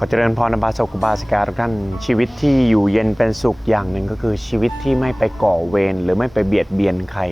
ขอเจริญพรนบาสกุบาสิกาทุกท่านชีวิตที่อยู่เย็นเป็นสุขอย่างหนึ่งก็คือชีวิตที่ไม่ไปก่อเวรหรือไม่ไปเบียดเบียนใคร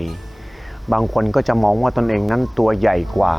บางคนก็จะมองว่าตนเองนั้นตัวใหญ่กว่า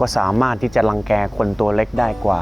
ก็สามารถที่จะรังแกคนตัวเล็กได้กว่า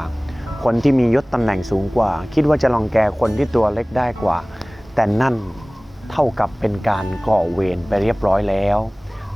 คนที่มียศตำแหน่งสูงกว่า คิดว่าจะรังแกคนที่ตัวเล็กได้กว่า แต่นั่นเท่ากับเป็นการก่อเวรไปเรียบร้อยแล้ว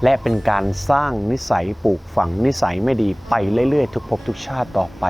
และเป็นการสร้างนิสัยปลูกฝังนิสัยไม่ดีไปเรื่อยๆ ทุกภพทุกชาติต่อไป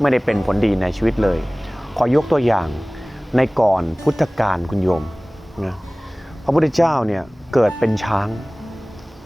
ไม่ได้เป็นผลดีในชีวิตเลย ขอยกตัวอย่างในก่อนพุทธกาลคุณโยมนะพระพุทธเจ้าเนี่ยเกิดเป็นช้าง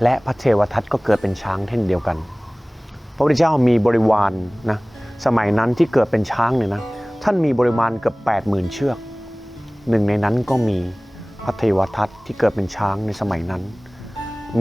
และพระเทวทัตก็เกิดเป็นช้างเช่นเดียวกัน พระพุทธเจ้ามีบริวารนะสมัยนั้นที่เกิดเป็นช้างเนี่ยนะท่านมีบริวารเกือบ8 0,000 เชือก หนึ่งในนั้นก็มีพระเทวทัตที่เกิดเป็นช้างในสมัยนั้น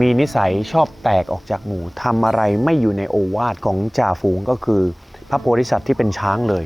มีนิสัยชอบแตกออกจากหมู่ทำอะไรไม่อยู่ในโอวาทของจ่าฝูงก็คือ พระโพธิสัตว์ที่เป็นช้างเลย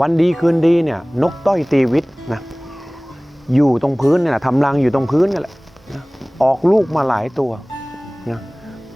วันดีคืนดีเนี่ยนกต้อยตีวิตนะอยู่ตรงพื้นเนี่ยนะทำรังอยู่ตรงพื้นนี่แหละออกลูกมาหลายตัวนะ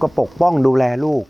ก็ปกป้องดูแลลูก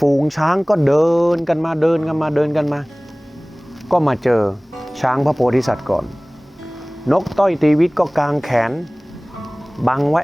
ฝูงช้างก็เดินกันมาเดินกันมาเดินกันมา ก็มาเจอช้างพระโพธิสัตว์ก่อน นกต้อยตีวิตก็กางแขนบังไว้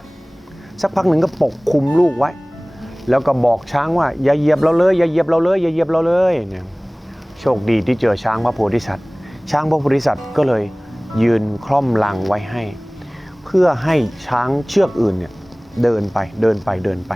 สักพักหนึ่งก็ปกคุมลูกไว้ แล้วก็บอกช้างว่าอย่าเหยียบเราเลยอย่าเหยียบเราเลยอย่าเหยียบเราเลยเนี่ยโชคดีที่เจอช้างพระโพธิสัตว์ ช้างพระโพธิสัตว์ก็เลยยืนคล่อมลังไว้ให้ เพื่อให้ช้างเชือกอื่นเนี่ยเดินไปเดินไปเดินไป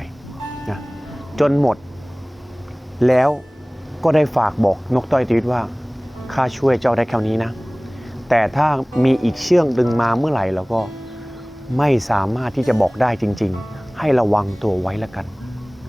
นะจนหมด แล้วก็ได้ฝากบอกนกต้อยตีวิตว่าข้าช่วยเจ้าได้แค่นี้นะ แต่ถ้ามีอีกเชือกดึงมาเมื่อไหร่เราก็ไม่สามารถที่จะบอกได้จริง ๆ ให้ระวังตัวไว้แล้วกัน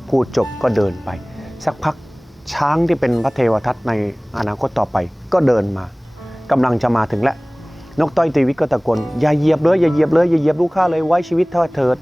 พูดจบก็เดินไป สักพักช้างที่เป็นพระเทวทัตในอนาคตต่อไปก็เดินมากำลังจะมาถึงแล้วนกต้อยตีวิตก็ตะโกนอย่าเหยียบเลยอย่าเหยียบเลยอย่าเหยียบลูกข้าเลยไว้ชีวิตเธอเถิด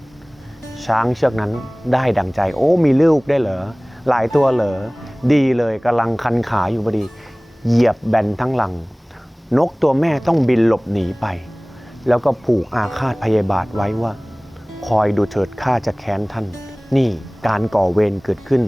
ช้างเชือกนั้นได้ดังใจ โอ้มีลูกได้เหรอหลายตัวเหรอดีเลยกำลังคันขาอยู่พอดี เหยียบแบนทั้งหลัง นกตัวแม่ต้องบินหลบหนีไป แล้วก็ผูกอาฆาตพยาบาทไว้ว่า คอยดูเถิดข้าจะแค้นท่าน นี่การก่อเวรเกิดขึ้น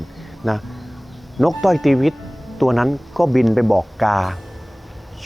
นะนกต้อยตีวิตตัวนั้นก็บินไปบอกกา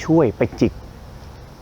ช่วยไปจิก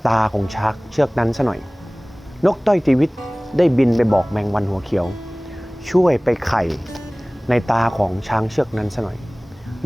ตาของชักเชือกนั้นซะหน่อย นกต้อยตีวิตได้บินไปบอกแมงวันหัวเขียว ช่วยไปไข่ในตาของช้างเชือกนั้นซะหน่อย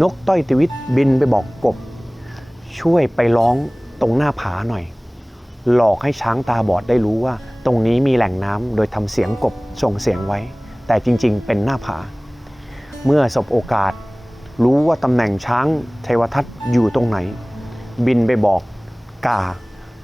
นกต้อยตีวิตบินไปบอกกบ ช่วยไปร้องตรงหน้าผาหน่อย หลอกให้ช้างตาบอดได้รู้ว่า ตรงนี้มีแหล่งน้ำโดยทำเสียงกบส่งเสียงไว้ แต่จริงๆ เป็นหน้าผา เมื่อสบโอกาส รู้ว่าตำแหน่งช้างเทวทัตอยู่ตรงไหน บินไปบอกกา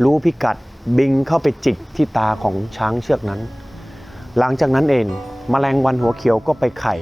รู้พิกัดบินเข้าไปจิกที่ตาของช้างเชือกนั้น หลังจากนั้นเองมแมลงวันหัวเขียวก็ไปไข่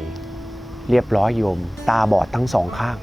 เรียบร้อยโยม ตาบอดทั้งสองข้าง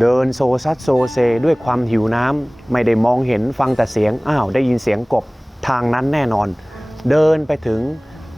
เดินโซซัดโซเซด้วยความหิวน้ำไม่ได้มองเห็นฟังแต่เสียง อ้าว ได้ยินเสียงกบทางนั้นแน่นอน เดินไปถึง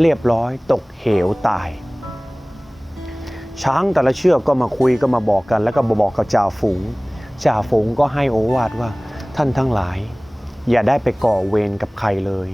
เรียบร้อยตกเหวตาย ช้างแต่ละเชือกก็มาคุยก็มาบอกกัน แล้วก็บอกกับจ่าฝูงจ่าฝูงก็ให้โอวาทว่าท่านทั้งหลาย อย่าได้ไปก่อเวรกับใครเลย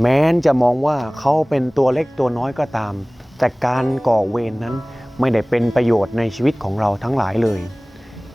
แม้นจะมองว่าเขาเป็นตัวเล็กตัวน้อยก็ตาม แต่การก่อเวรนั้นไม่ได้เป็นประโยชน์ในชีวิตของเราทั้งหลายเลย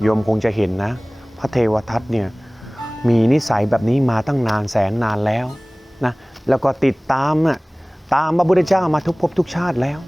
โยมคงจะเห็นนะ พระเทวทัตเนี่ยมีนิสัยแบบนี้มาตั้งนานแสนนานแล้วนะแล้วก็ติดตามน่ะ ตามพระพุทธเจ้ามาทุกภพทุกชาติแล้ว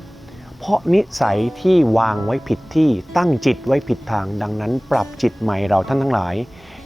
เพราะนิสัยที่วางไว้ผิดที่ตั้งจิตไว้ผิดทาง ดังนั้น ปรับจิตใหม่เราท่านทั้งหลาย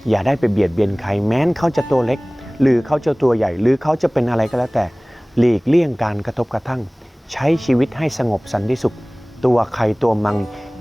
อย่าได้ไปเบียดเบียนใครแม้นเขาจะตัวเล็ก หรือเขาจะตัวใหญ่ หรือเขาจะเป็นอะไรก็แล้วแต่ หลีกเลี่ยงการกระทบกระทั่ง ใช้ชีวิตให้สงบสันติสุข ตัวใครตัวมัง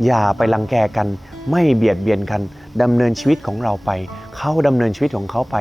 อย่าไปรังแกกัน ไม่เบียดเบียนกันดำเนินชีวิตของเราไป เขาดำเนินชีวิตของเขาไป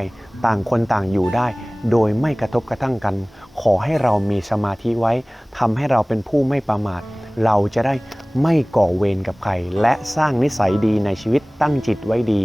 ต่างคนต่างอยู่ได้ โดยไม่กระทบกระทั่งกัน ขอให้เรามีสมาธิไว้ทำให้เราเป็นผู้ไม่ประมาท เราจะได้ไม่ก่อเวรกับใคร และสร้างนิสัยดีในชีวิตตั้งจิตไว้ดี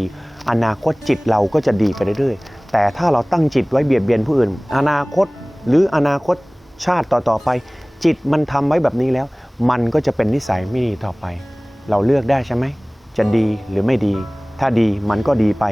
อนาคตจิตเราก็จะดีไปเรื่อยๆ แต่ถ้าเราตั้งจิตไว้เบียดเบียนผู้อื่น อนาคตหรืออนาคตชาติต่อๆไป จิตมันทำไว้แบบนี้แล้ว มันก็จะเป็นนิสัยไม่ดีต่อไป เราเลือกได้ใช่ไหมจะดีหรือไม่ดี ถ้าดีมันก็ดีไป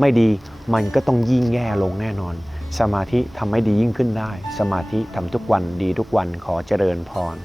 ไม่ดีมันก็ต้องยิ่งแย่ลงแน่นอน สมาธิทำให้ดียิ่งขึ้นได้ สมาธิทำทุกวันดีทุกวันขอเจริญพร